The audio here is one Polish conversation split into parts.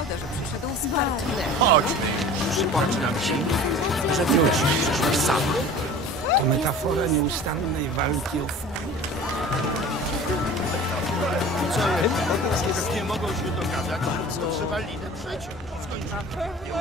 Szkoda, że przyszedł z partnerem. Chodźmy. Przypomnij nam się, że nie przyszłaś sama. To metafora nieustannej walki o Co jest? Nie mogą się dogadać, to trzeba linę przeciąć. Skończymy. Nie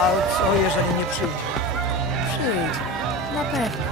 A co jeżeli nie przyjdzie? Przyjdź. Na pewno.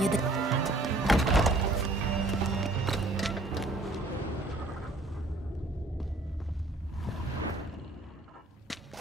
Nie d-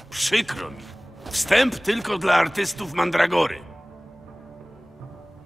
Przykro mi. Wstęp tylko dla artystów Mandragory.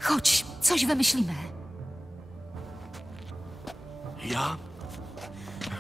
Chodź, coś wymyślimy. Ja?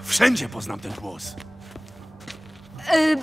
Wszędzie poznam ten głos. E,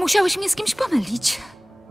musiałeś mnie z kimś pomylić.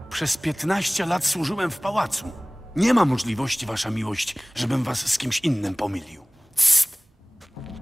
Przez 15 lat służyłem w pałacu. Nie ma możliwości, wasza miłość, żebym was z kimś innym pomylił.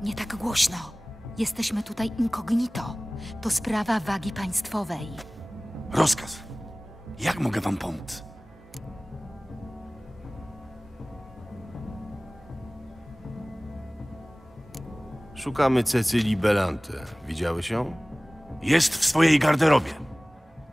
Nie tak głośno. Jesteśmy tutaj incognito. To sprawa wagi państwowej. Rozkaz. Jak mogę wam pomóc? Szukamy Cecylii Belante. Widziałeś ją? Jest w swojej garderobie.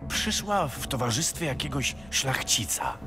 Przyszła w towarzystwie jakiegoś szlachcica.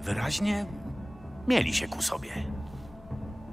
Wyraźnie mieli się ku sobie.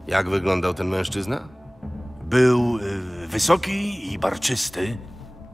Jak wyglądał ten mężczyzna? Był y, wysoki i barczysty.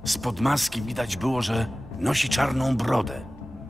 Spod maski widać było, że nosi czarną brodę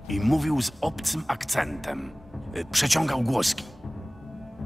i mówił z obcym akcentem. Y, przeciągał głoski.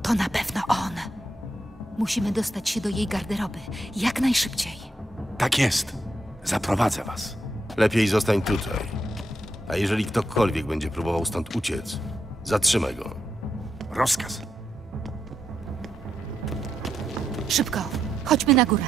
To na pewno on. Musimy dostać się do jej garderoby. Jak najszybciej. Tak jest. Zaprowadzę was. Lepiej zostań tutaj. A jeżeli ktokolwiek będzie próbował stąd uciec, zatrzymaj go. Rozkaz. Szybko. Chodźmy na górę.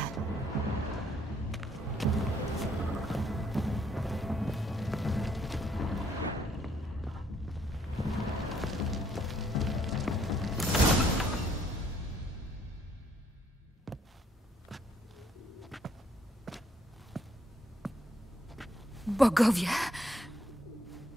Bogowie,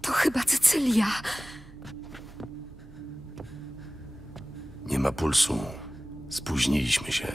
to chyba Cecylia. Nie ma pulsu. Spóźniliśmy się.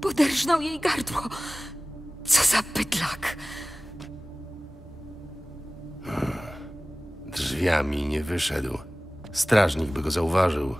Poderżnął jej gardło. Co za bydlak. Drzwiami nie wyszedł. Strażnik by go zauważył.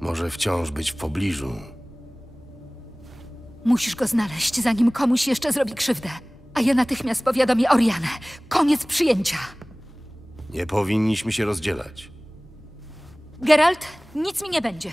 Może wciąż być w pobliżu. Musisz go znaleźć, zanim komuś jeszcze zrobi krzywdę. A ja natychmiast powiadomię Orianę. Koniec przyjęcia. Nie powinniśmy się rozdzielać. Geralt, nic mi nie będzie.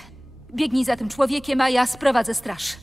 Biegnij za tym człowiekiem, a ja sprowadzę straż.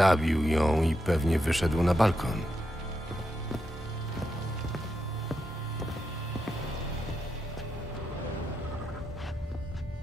Zabił ją i pewnie wyszedł na balkon.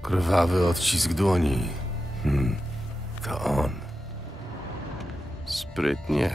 Krwawy odcisk dłoni. Hmm, to on. Sprytnie.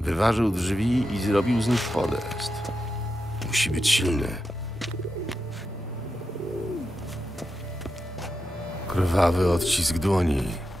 Wyważył drzwi i zrobił z nich podest. Musi być silny. Krwawy odcisk dłoni.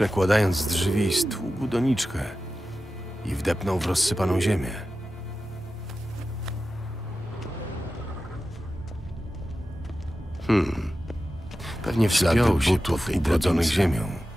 Przekładając drzwi, stługł doniczkę i wdepnął w rozsypaną ziemię. Hmm. Pewnie wspiął się tej ubrodzonych ziemią.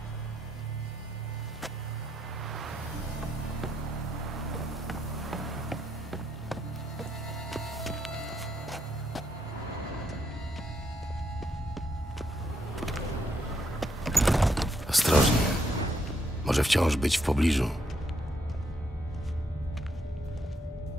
Wciąż być w pobliżu.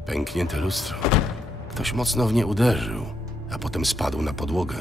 Pęknięte lustro. Ktoś mocno w nie uderzył, a potem spadł na podłogę.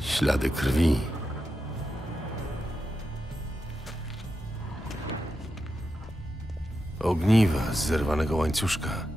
Ślady krwi. Ogniwa z zerwanego łańcuszka.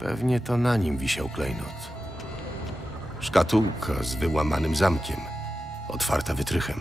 Pewnie to na nim wisiał klejnot. Szkatułka z wyłamanym zamkiem, otwarta wytrychem.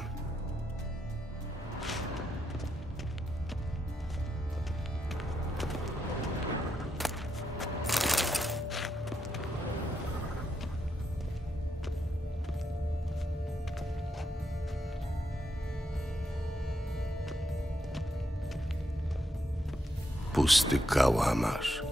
Pusty kałamarz,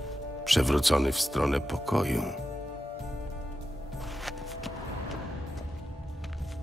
przewrócony w stronę pokoju.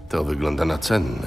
To wygląda na cenne,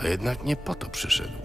a jednak nie po to przyszedł.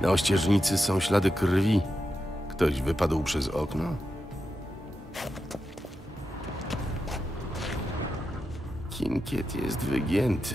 Na ościeżnicy są ślady krwi. Ktoś wypadł przez okno? Kinkiet jest wygięty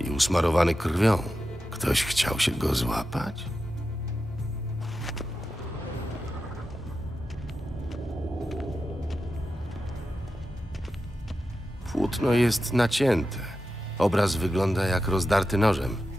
i usmarowany krwią. Ktoś chciał się go złapać? Płótno jest nacięte. Obraz wygląda jak rozdarty nożem.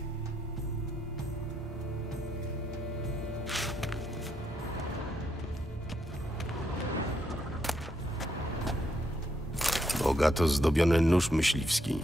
Bogato zdobiony nóż myśliwski.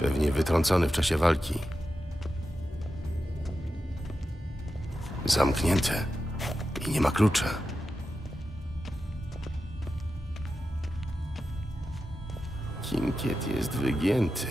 Pewnie wytrącony w czasie walki. Zamknięte i nie ma klucza. Kinkiet jest wygięty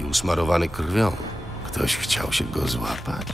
i usmarowany krwią. Ktoś chciał się go złapać?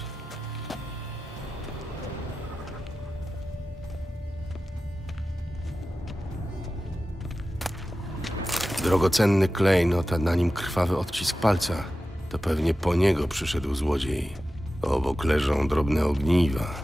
Drogocenny klejnot, a na nim krwawy odcisk palca. To pewnie po niego przyszedł złodziej. Obok leżą drobne ogniwa,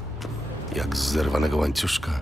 jak z zerwanego łańcuszka.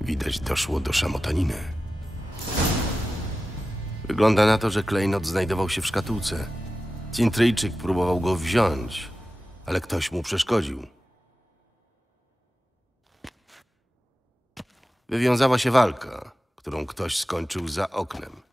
Widać doszło do szamotaniny. Wygląda na to, że klejnot znajdował się w szkatułce. Cintryjczyk próbował go wziąć, ale ktoś mu przeszkodził. Wywiązała się walka, którą ktoś skończył za oknem.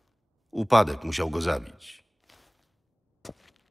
Upadek musiał go zabić.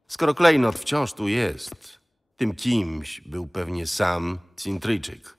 Skoro klejnot wciąż tu jest, tym kimś był pewnie sam Cintryjczyk.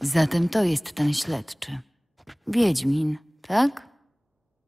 Zatem to jest ten śledczy. Wiedźmin, tak?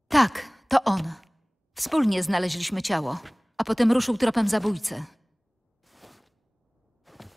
Tak, to on. Wspólnie znaleźliśmy ciało, potem ruszył tropem zabójcy.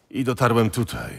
I dotarłem tutaj,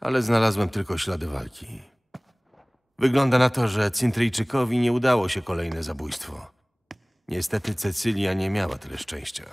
ale znalazłem tylko ślady walki. Wygląda na to, że Cintryjczykowi nie udało się kolejne zabójstwo. Niestety Cecylia nie miała tyle szczęścia.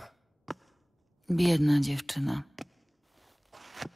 Biedna dziewczyna.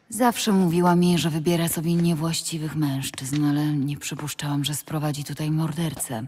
Zawsze mówiła mi, że wybiera sobie niewłaściwych mężczyzn, ale nie przypuszczałam, że sprowadzi tutaj mordercę.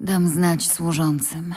Dam znać służącym.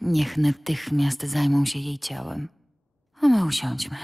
Niech natychmiast zajmą się jej ciałem. A my usiądźmy.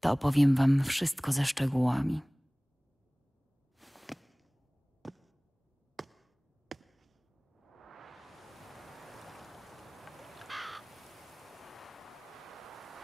To opowiem wam wszystko ze szczegółami.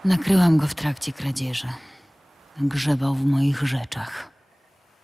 Nakryłam go w trakcie kradzieży. Grzebał w moich rzeczach.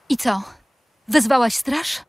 I co? Wezwałaś straż?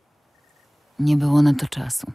Nie było na to czasu.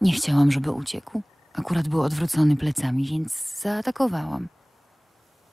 Nie chciałam, żeby uciekł. Akurat był odwrócony plecami, więc zaatakowałam.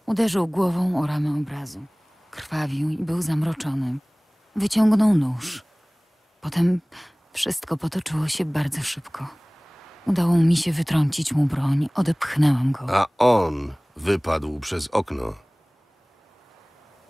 Uderzył głową o ramę obrazu. Krwawił i był zamroczony. Wyciągnął nóż. Potem wszystko potoczyło się bardzo szybko. Udało mi się wytrącić mu broń, odepchnęłam go. A on wypadł przez okno.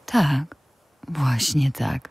Tak, właśnie tak.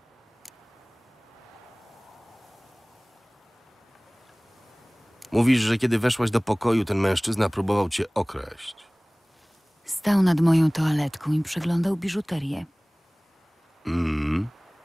Mówisz, że kiedy weszłaś do pokoju, ten mężczyzna próbował cię okraść. Stał nad moją toaletką i przeglądał biżuterię.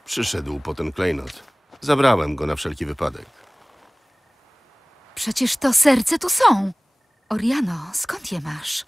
Przyszedł po ten klejnot. Zabrałem go na wszelki wypadek. Przecież to serce tu są. Oriano, skąd je masz?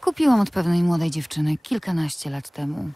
Kupiłam od pewnej młodej dziewczyny kilkanaście lat temu.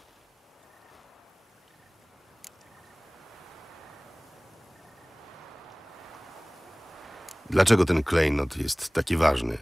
Dlaczego ten klejnot jest taki ważny?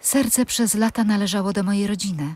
Serce przez lata należało do mojej rodziny.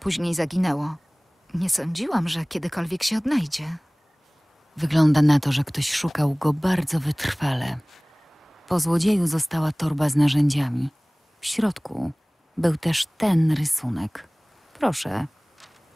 Później zaginęło. Nie sądziłam, że kiedykolwiek się odnajdzie. Wygląda na to, że ktoś szukał go bardzo wytrwale. Po złodzieju została torba z narzędziami. W środku był też ten rysunek. Proszę,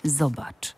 zobacz.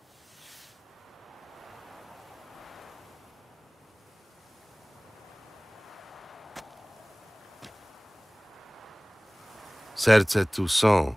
Serce tu są.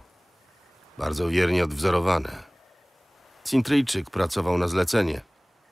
Bardzo wiernie odwzorowane. Cintryjczyk pracował na zlecenie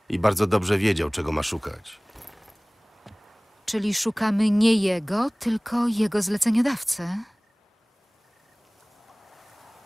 i bardzo dobrze wiedział, czego ma szukać. Czyli szukamy nie jego, tylko jego zleceniodawcę.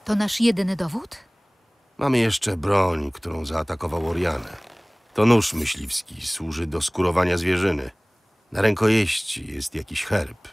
To nasz jedyny dowód? Mamy jeszcze broń, którą zaatakował Orianę. To nóż myśliwski, służy do skurowania zwierzyny. Na rękojeści jest jakiś herb.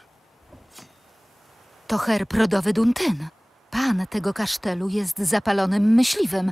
To herb rodowy Duntyn. Pan tego kasztelu jest zapalonym myśliwym.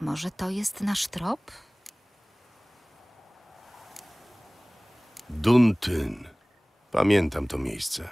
Może to jest nasz trop? Duntyn. Pamiętam to miejsce.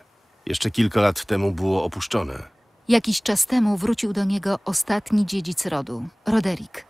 Jeszcze kilka lat temu było opuszczone. Jakiś czas temu wrócił do niego ostatni dziedzic rodu, Roderick.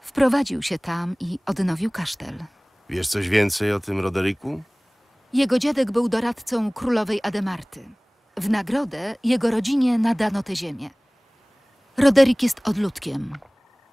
Wprowadził się tam i odnowił kasztel. Wiesz coś więcej o tym Roderiku? Jego dziadek był doradcą królowej Ademarty. W nagrodę jego rodzinie nadano tę ziemię. Roderick jest odludkiem.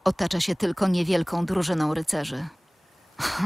Otacza się tylko niewielką drużyną rycerzy.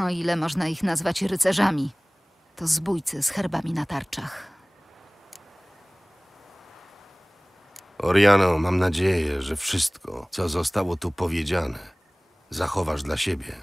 O ile można ich nazwać rycerzami? To zbójcy z herbami na tarczach. Oriano, mam nadzieję, że wszystko, co zostało tu powiedziane, zachowasz dla siebie.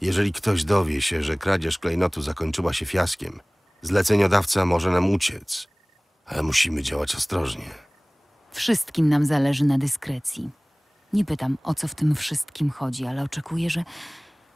Jeżeli ktoś dowie się, że kradzież klejnotu zakończyła się fiaskiem, zleceniodawca może nam uciec, ale musimy działać ostrożnie. Wszystkim nam zależy na dyskrecji. Nie pytam, o co w tym wszystkim chodzi, ale oczekuję, że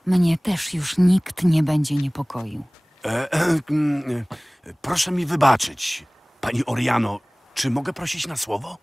mnie też już nikt nie będzie niepokoił. E, e, mm, e, proszę mi wybaczyć, pani Oriano. Czy mogę prosić na słowo?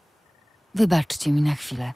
Wybaczcie mi na chwilę.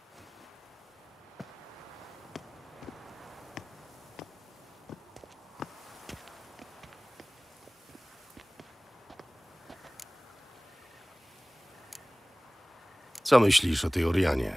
Co myślisz o tej Orianie?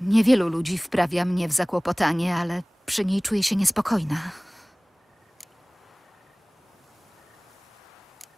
Niewielu ludzi wprawia mnie w zakłopotanie, ale przy niej czuję się niespokojna.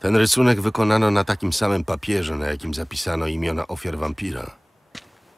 Ten rysunek wykonano na takim samym papierze, na jakim zapisano imiona ofiar wampira.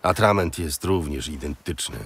Atrament jest również identyczny.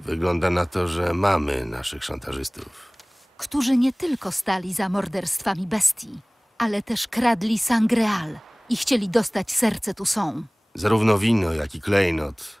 Wygląda na to, że mamy naszych szantażystów. którzy nie tylko stali za morderstwami bestii, ale też kradli sangreal i chcieli dostać serce tu są. Zarówno wino, jak i klejnot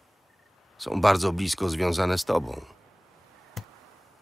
są bardzo blisko związane z tobą.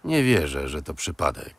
Nie wierzę, że to przypadek.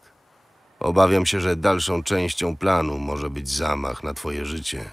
Obawiam się, że dalszą częścią planu może być zamach na twoje życie.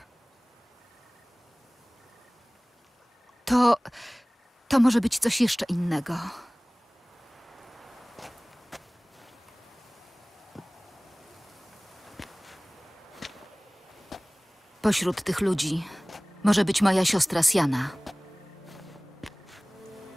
To. to może być coś jeszcze innego. Pośród tych ludzi może być moja siostra Siana.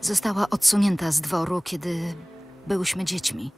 Została odsunięta z dworu, kiedy byłyśmy dziećmi.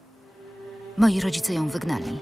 Moi rodzice ją wygnali.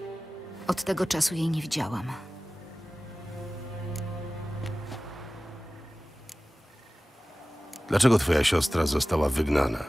Od tego czasu jej nie widziałam. Dlaczego twoja siostra została wygnana?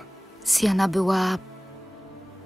Siana była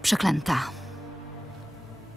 przeklęta.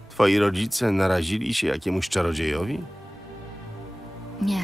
Twoi rodzice narazili się jakiemuś czarodziejowi? Nie,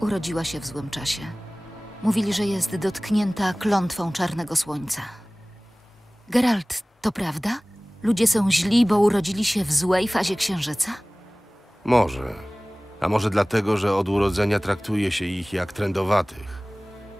urodziła się w złym czasie. Mówili, że jest dotknięta klątwą czarnego słońca. Geralt, to prawda? Ludzie są źli, bo urodzili się w złej fazie księżyca? Może. A może dlatego, że od urodzenia traktuje się ich jak trędowatych.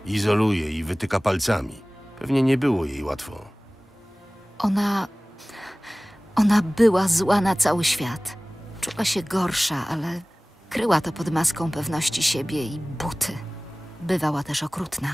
Izoluje i wytyka palcami. Pewnie nie było jej łatwo. Ona. Ona była zła na cały świat. Czuła się gorsza, ale kryła to pod maską pewności siebie i buty. Bywała też okrutna.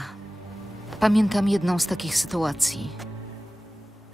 Pamiętam jedną z takich sytuacji.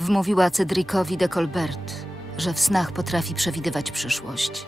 Wmówiła Cedricowi de Colbert, że w snach potrafi przewidywać przyszłość.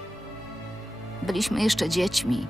Byliśmy jeszcze dziećmi,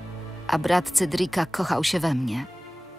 a brat Cedrika kochał się we mnie.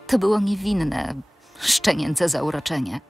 To było niewinne, szczenięce zauroczenie.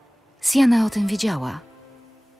Siana o tym wiedziała.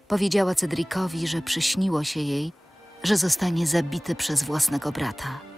Powiedziała Cedricowi, że przyśniło się jej, że zostanie zabity przez własnego brata.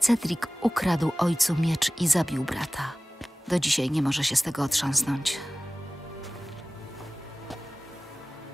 Cedric ukradł ojcu miecz i zabił brata. Do dzisiaj nie może się z tego otrząsnąć.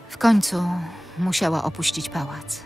W końcu musiała opuścić pałac.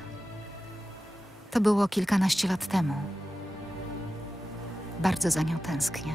To było kilkanaście lat temu. Bardzo za nią tęsknię.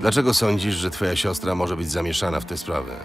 Dlaczego sądzisz, że twoja siostra może być zamieszana w tę sprawę?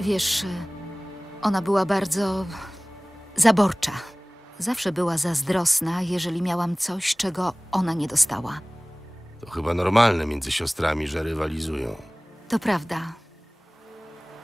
Wiesz, ona była bardzo zaborcza. Zawsze była zazdrosna, jeżeli miałam coś, czego ona nie dostała. To chyba normalne między siostrami, że rywalizują. To prawda.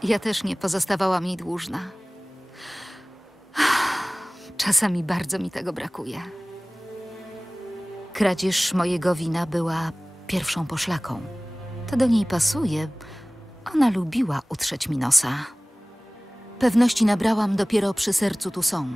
Ja też nie pozostawałam jej dłużna. Czasami bardzo mi tego brakuje. Kradzież mojego wina była pierwszą poszlaką. To do niej pasuje. Ona lubiła utrzeć mi nosa. Pewności nabrałam dopiero przy sercu tu są.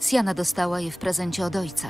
Siana dostała je w prezencie od ojca.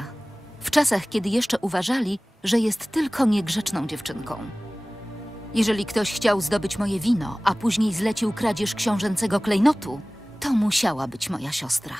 W czasach, kiedy jeszcze uważali, że jest tylko niegrzeczną dziewczynką. Jeżeli ktoś chciał zdobyć moje wino, a później zlecił kradzież książęcego klejnotu, to musiała być moja siostra.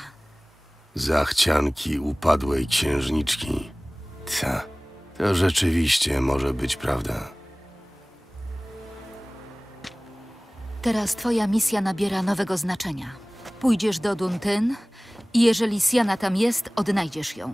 Zachcianki upadłej księżniczki. Ta, to rzeczywiście może być prawda. Teraz twoja misja nabiera nowego znaczenia. Pójdziesz do Duntyn jeżeli Siana tam jest, odnajdziesz ją.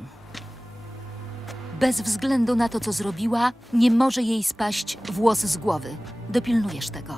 Bez względu na to, co zrobiła, nie może jej spaść włos z głowy. Dopilnujesz tego.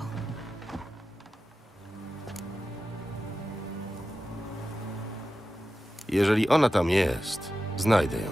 Jeżeli ona tam jest, znajdę ją.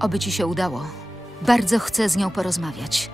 Oby ci się udało. Bardzo chcę z nią porozmawiać.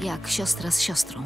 Jak siostra z siostrą.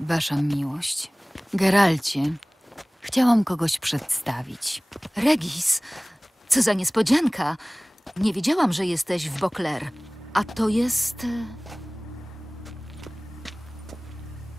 Wasza miłość. Geralcie, chciałam kogoś przedstawić. Regis, co za niespodzianka. Nie wiedziałam, że jesteś w Bokler. A to jest... e,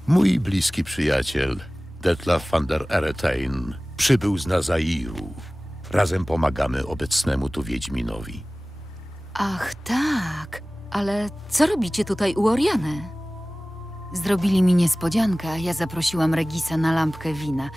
Mój bliski przyjaciel, Detlaf van der Eretain, przybył z Nazairu. Razem pomagamy obecnemu tu Wiedźminowi. Ach, tak. Ale co robicie tutaj u Oriany? Zrobili mi niespodziankę, a ja zaprosiłam Regisa na lampkę wina.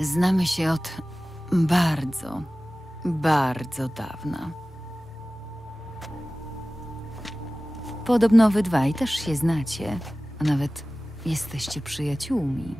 Znamy się od bardzo, bardzo dawna. Podobno wy dwaj też się znacie, a nawet jesteście przyjaciółmi.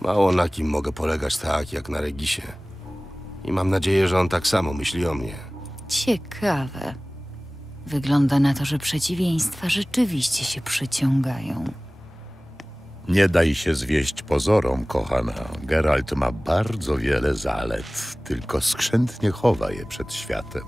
Mało na kim mogę polegać tak, jak na Regisie. I mam nadzieję, że on tak samo myśli o mnie. Ciekawe. Wygląda na to, że przeciwieństwa rzeczywiście się przyciągają. Nie daj się zwieść pozorom, kochana. Geralt ma bardzo wiele zalet, tylko skrzętnie chowa je przed światem.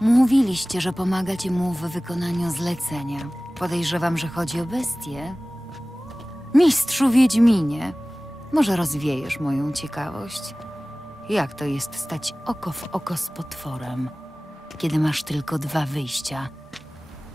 Mówiliście, że pomagacie mu w wykonaniu zlecenia. Podejrzewam, że chodzi o bestię. Mistrzu Wiedźminie, może rozwiejesz moją ciekawość? Jak to jest stać oko w oko z potworem, kiedy masz tylko dwa wyjścia?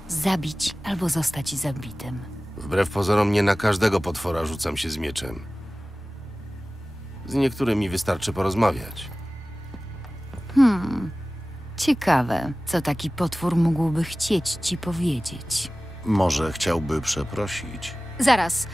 Zabić albo zostać zabitym. Wbrew pozorom nie na każdego potwora rzucam się z mieczem. Z niektórymi wystarczy porozmawiać. Ciekawe, co taki potwór mógłby chcieć ci powiedzieć. Może chciałby przeprosić. Zaraz,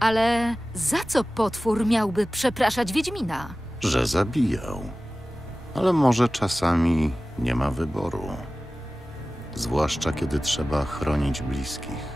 ale za co potwór miałby przepraszać Wiedźmina? że zabijał. Ale może czasami nie ma wyboru. Zwłaszcza kiedy trzeba chronić bliskich.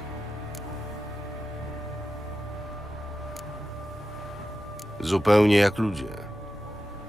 Zupełnie jak ludzie.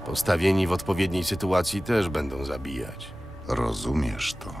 Postawieni w odpowiedniej sytuacji też będą zabijać. Rozumiesz to.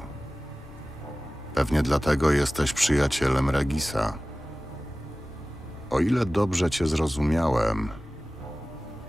Pewnie dlatego jesteś przyjacielem Regisa. O ile dobrze cię zrozumiałem,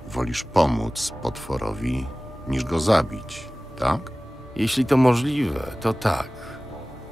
wolisz pomóc potworowi niż go zabić, tak? Jeśli to możliwe, to tak.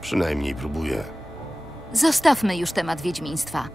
Przynajmniej próbuję. Zostawmy już temat wiedźmiństwa.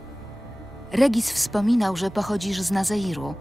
Regis wspominał, że pochodzisz z Nazairu.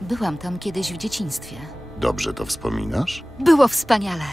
Byłam tam kiedyś w dzieciństwie. Dobrze to wspominasz? Było wspaniale.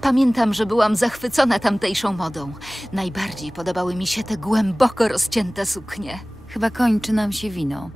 Pamiętam, że byłam zachwycona tamtejszą modą. Najbardziej podobały mi się te głęboko rozcięte suknie. Chyba kończy nam się wino.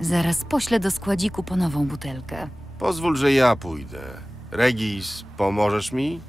Zaraz poślę do składziku po nową butelkę. Pozwól, że ja pójdę. Regis, pomożesz mi?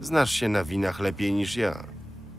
Znasz się na winach lepiej niż ja.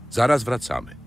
Zaraz wracamy.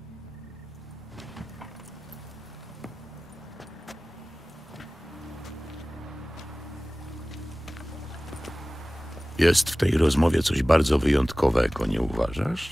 Jest w tej rozmowie coś bardzo wyjątkowego, nie uważasz?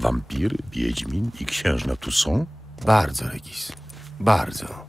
Wampir, Wiedźmin i księżna tu są? Bardzo, Regis. Bardzo.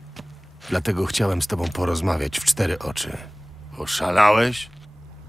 Dlatego chciałem z tobą porozmawiać w cztery oczy. Oszalałeś?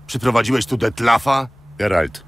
Przyprowadziłeś tu Detlafa? Geralt,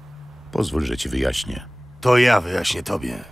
pozwól, że ci wyjaśnię. To ja wyjaśnię tobie.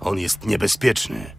On jest niebezpieczny,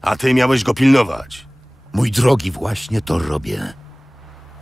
a ty miałeś go pilnować. Mój drogi, właśnie to robię.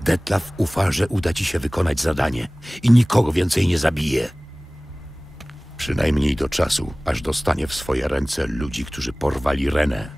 Detlaf ufa, że uda ci się wykonać zadanie i nikogo więcej nie zabije. Przynajmniej do czasu, aż dostanie w swoje ręce ludzi, którzy porwali Renę.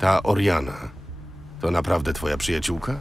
Ta Oriana to naprawdę twoja przyjaciółka?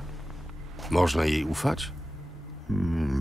Można jej ufać?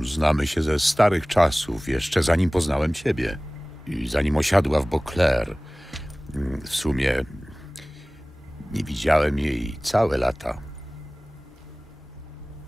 Znamy się ze starych czasów, jeszcze zanim poznałem ciebie. I zanim osiadła w Beauclair. Mm, W sumie nie widziałem jej całe lata.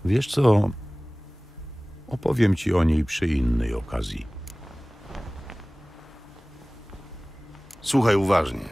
Wiesz co? Opowiem ci o niej przy innej okazji. Słuchaj uważnie.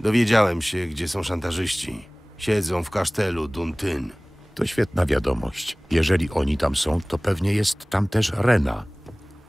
Dowiedziałem się, gdzie są szantażyści. Siedzą w kasztelu Duntyn. To świetna wiadomość. Jeżeli oni tam są, to pewnie jest tam też Rena.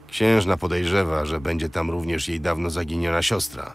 Księżna podejrzewa, że będzie tam również jej dawno zaginiona siostra.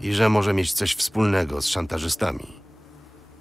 I że może mieć coś wspólnego z szantażystami.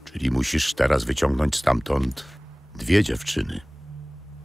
Czyli musisz teraz wyciągnąć stamtąd dwie dziewczyny.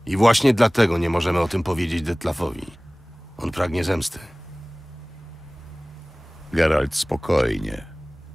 I właśnie dlatego nie możemy o tym powiedzieć Detlafowi. On pragnie zemsty. Geralt, spokojnie.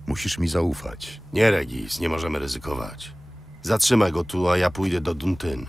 Musisz mi zaufać. Nie, Regis, nie możemy ryzykować. Zatrzymaj go tu, a ja pójdę do Duntyn.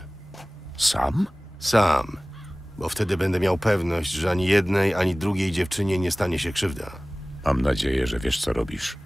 Sam? Sam. Bo wtedy będę miał pewność, że ani jednej, ani drugiej dziewczynie nie stanie się krzywda. Mam nadzieję, że wiesz, co robisz.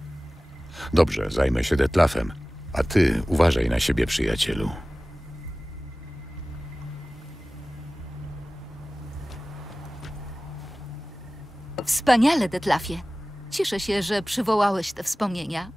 Dobrze, zajmę się Detlafem. A ty uważaj na siebie, przyjacielu. Wspaniale, Detlafie. Cieszę się, że przywołałeś te wspomnienia.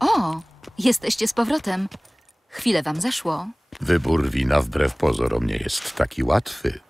O, jesteście z powrotem. Chwilę wam zeszło. Wybór wina wbrew pozorom nie jest taki łatwy.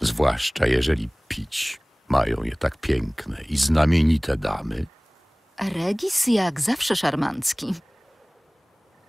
Zwłaszcza jeżeli pić mają je tak piękne i znamienite damy. Regis jak zawsze szarmancki.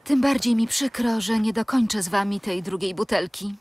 Tym bardziej mi przykro, że nie dokończę z wami tej drugiej butelki.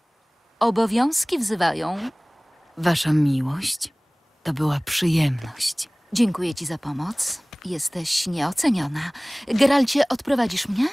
Obowiązki wzywają. Wasza miłość to była przyjemność. Dziękuję ci za pomoc. Jesteś nieoceniona. Geralcie, odprowadzisz mnie?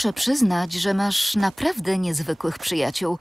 Muszę przyznać, że masz naprawdę niezwykłych przyjaciół.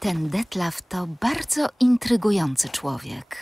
Ten Detlaf to bardzo intrygujący człowiek.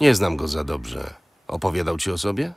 Nie znam go za dobrze. Opowiadał ci o sobie?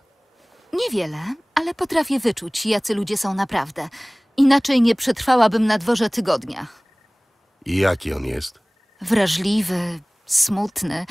Niewiele, ale potrafię wyczuć, jacy ludzie są naprawdę. Inaczej nie przetrwałabym na dworze tygodnia. I jaki on jest? Wrażliwy, smutny,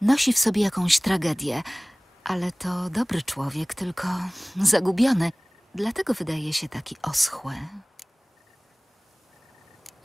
nosi w sobie jakąś tragedię, ale to dobry człowiek, tylko zagubiony. Dlatego wydaje się taki oschły.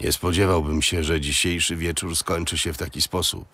Nie spodziewałbym się, że dzisiejszy wieczór skończy się w taki sposób.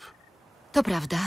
To prawda,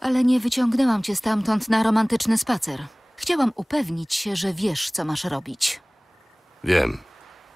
ale nie wyciągnęłam cię stamtąd na romantyczny spacer. Chciałam upewnić się, że wiesz, co masz robić. Wiem.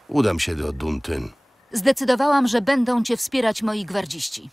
Udam się do Duntyn. Zdecydowałam, że będą cię wspierać moi gwardziści.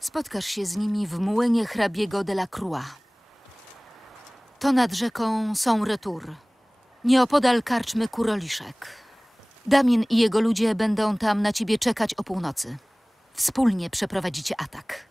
Spotkasz się z nimi w młynie hrabiego de la Croix. To nad rzeką są Retour, nieopodal karczmy Kuroliszek. Damien i jego ludzie będą tam na ciebie czekać o północy. Wspólnie przeprowadzicie atak.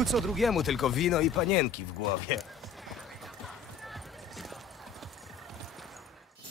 Tu co drugiemu tylko wino i panienki w głowie.